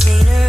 seen her.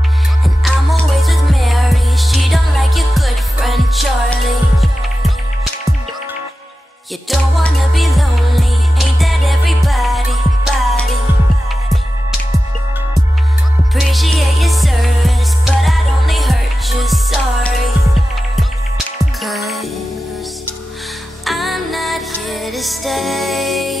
stay.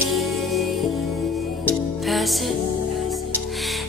Pass it.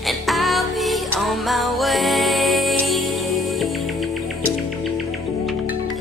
And I'll be on my way.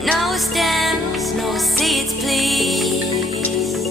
No stems, no seeds, please.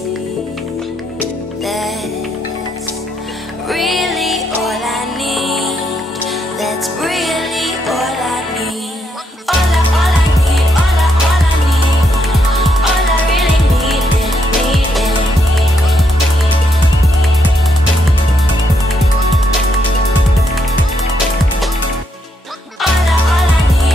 That's really all I need. That's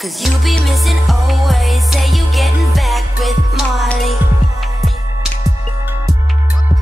Cause you be missing always. Say you getting back with Molly.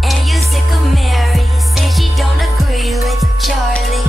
And you sick of Mary. Say she don't agree with Charlie.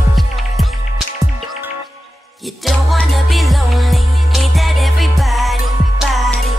You don't wanna be lonely. Ain't that everybody? Body.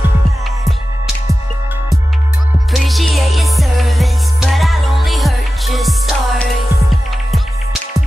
Appreciate your service, but I'll only hurt you sorry.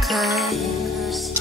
Cause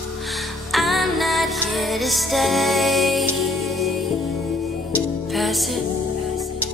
I'm not here to stay pass it,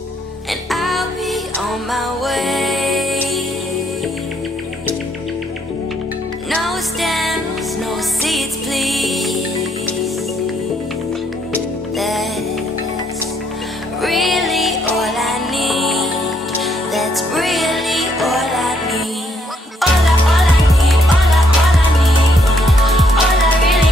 and I'll be on my way.